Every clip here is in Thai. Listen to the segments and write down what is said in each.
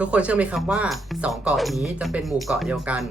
ทุกคนเชื่อไหมครับว่า 2 เกาะนี้จะเป็นหมู่เกาะเดียวกัน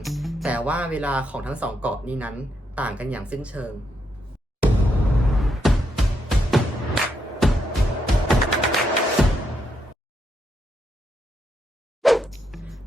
แต่ว่าเวลาของทั้ง 2 เกาะนี้นั้นต่างกันอย่างสิ้นเชิง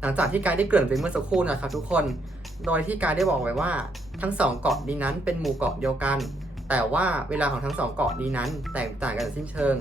หลังจากที่กายได้เกริ่นไปเมื่อสักครู่นะครับทุกคน โดยที่กายได้บอกไว้ว่าทั้งสองเกาะนี้นั้นเป็นหมู่เกาะเดียวกัน แต่ว่าเวลาของทั้งสองเกาะนี้นั้นแตกต่างกันอย่างสิ้นเชิง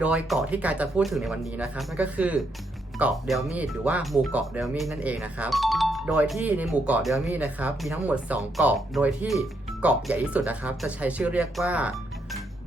โดยเกาะที่กายจะพูดถึงในวันนี้นะครับนั่นก็คือ เกาะเดลมีดหรือว่าหมู่เกาะเดลมีดนั่นเองนะครับ โดยที่ในหมู่เกาะเดลมีดนะครับมีทั้งหมด 2 เกาะ โดยที่เกาะใหญ่ที่สุดนะครับ จะใช้ชื่อเรียกว่า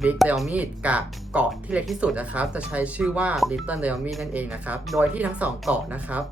Big d e l m e d กับเกาะที่เล็กที่สุดนะครับ จะใช้ชื่อว่า Little d e l m e d นั่นเองนะครับ โดยที่ทั้งสองเกาะนะครับ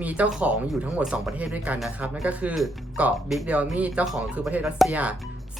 มีเจ้าของอยู่ทั้งหมด 2 ประเทศด้วยกันนะครับ นั่นก็คือเกาะ Big d e l m e d เจ้าของคือประเทศรัสเซีย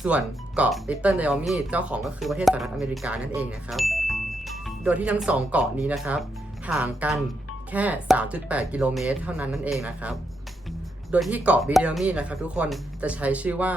ส่วนเกาะ Little d e l m e d เจ้าของก็คือประเทศสหรัฐอเมริกานั่นเองนะครับ โดยที่ทั้งสองเกาะนี้นะครับห่างกัน แค่ 3.8 กิโลเมตรเท่านั้นนั่นเองนะครับ โดยที่เกาะ Big d e l m e d นะครับทุกคนจะใช้ชื่อว่า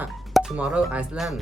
Tomorrow Island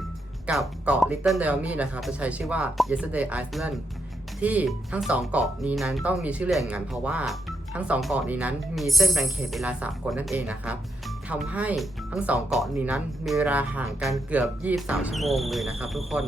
กับเกาะ Little d e l m e d นะครับจะใช้ชื่อว่า Yesterday Island ที่ทั้งสองเกาะนี้นั้นต้องมีชื่อเรียกอย่างนั้นเพราะว่าทั้งสองเกาะนี้นั้นมีเส้นแบ่งเขตเวลาสากลนั่นเองนะครับทำให้ทั้งสองเกาะนี้นั้นมีเวลาห่างกันเกือบ 23 ชั่วโมงเลยนะครับทุกคน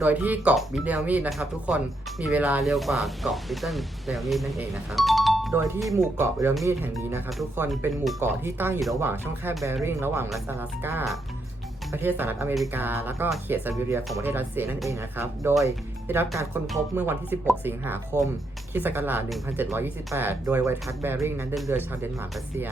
โดยที่เกาะบิเดลมีนะครับทุกคนมีเวลาเร็วกว่าเกาะ Little d e l m e d นั่นเองนะครับ โดยที่หมู่เกาะเดลมีแห่งนี้นะครับทุกคนเป็นหมู่เกาะที่ตั้งอยู่ระหว่างช่องแคบแบริงระหว่างรัฐอลาสกาประเทศสหรัฐอเมริกา แล้วก็เขตไซบีเรียของประเทศรัสเซียนั่นเองนะครับ โดยได้รับการค้นพบเมื่อวันที่ 16 สิงหาคมคิศักราช1728 โดยไวทัสแบริงนั้นเดินเรือชาวเดนมาร์กรัสเซีย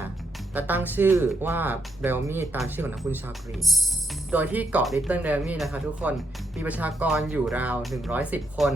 และตั้งชื่อว่าเดลมีตามชื่อของนักคุณชาวกรีกโดยที่เกาะลิตเติ้ลเดลมีนะครับทุกคนมีประชากรอยู่ราว 110 คน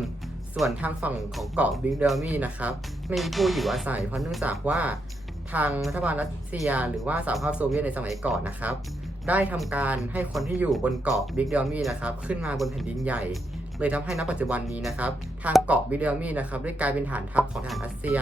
ส่วนทางฝั่งของเกาะบิ๊กเดลมี่นะครับไม่มีผู้อยู่อาศัย เพราะเนื่องจากว่าทางรัฐบาลรัสเซีย หรือว่าสหภาพโซเวียตในสมัยก่อนนะครับ ได้ทำการให้คนที่อยู่บนเกาะบิ๊กเดลมี่นะครับขึ้นมาบนแผ่นดินใหญ่ เลยทำให้ณปัจจุบันนี้นะครับ ทางเกาะบิ๊กเดลมี่นะครับได้กลายเป็นฐานทัพของทหารรัสเซีย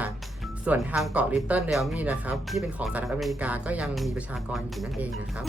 ส่วนทางเกาะลิตเติ้ลเดลมี่นะครับที่เป็นของสหรัฐอเมริกาก็ยังมีประชากรอยู่นั่นเองนะครับ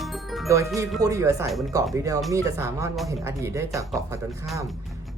โดยที่ผู้ที่อยู่อาศัยบนเกาะบิ๊กเดลมี่จะสามารถมองเห็นอดีตได้จากเกาะฝั่งตรงข้าม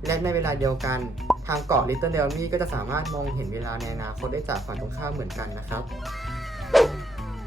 และในเวลาเดียวกัน ทางเกาะลิตเติ้ลเดลมี่ก็จะสามารถมองเห็นเวลาในอนาคตได้จากฝั่งตรงข้ามเหมือนกันนะครับ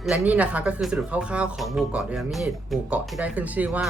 และนี่นะครับก็คือสรุปคร่าวๆของหมู่เกาะเดลมีดหมู่เกาะที่ได้ขึ้นชื่อว่า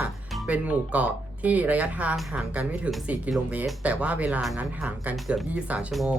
เป็นหมู่เกาะที่ระยะทางห่างกันไม่ถึง 4 กิโลเมตร แต่ว่าเวลานั้นห่างกันเกือบ 23 ชั่วโมง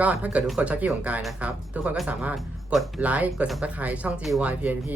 ก็ถ้าเกิดทุกคนชอบคลิปของกายนะครับ ทุกคนก็สามารถกดไลค์ กด subscribe ช่อง GYPNP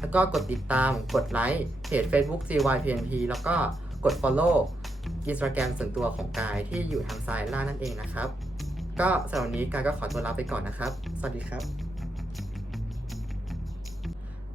แล้วก็กดติดตาม กดไลค์เพจ Facebook GYPNP แล้วก็กด follow อินสตาแกรมส่วนตัวของกายที่อยู่ทางซ้ายล่างนั่นเองนะครับ ก็สำหรับวันนี้กายก็ขอตัวลาไปก่อนนะครับ สวัสดีครับ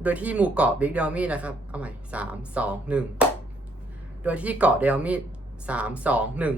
โดยที่หมู่เกาะบิ๊กเดลมี่นะครับ เอาใหม่สามสองหนึ่งโดยที่เกาะเดลมี่สามสองหนึ่ง